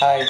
Hi.